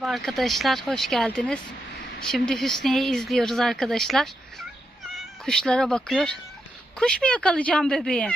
Arkadaşlar hoş geldiniz. Şimdi Hüsniye'yi izliyoruz arkadaşlar. Kuşlara bakıyor. Kuş mu yakalayacağım bebeğim?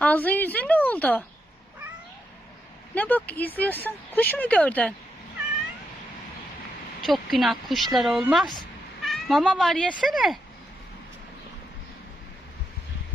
Ağzın yüzün ne oldu? Ne bak izliyorsun? Kuş mu gördün? Çok günah kuşlara olmaz. Mama var yesene.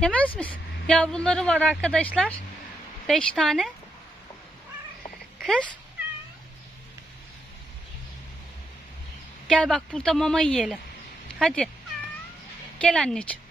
Yemez misin? Yavruları var arkadaşlar. Beş tane. Kız. Gel bak burada mama yiyelim. Hadi. Gel anneciğim.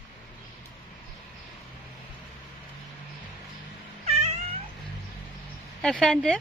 Efendim?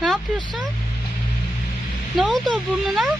Ne yapıyorsun? Ne oldu o burnuna?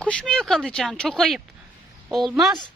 Kuş mu yakalayacaksın? Çok ayıp. Olmaz.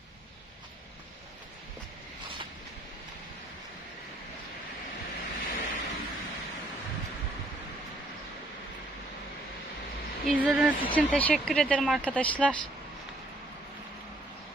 İzlediğiniz için teşekkür ederim arkadaşlar.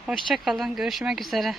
Hoşça kalın. Görüşmek üzere.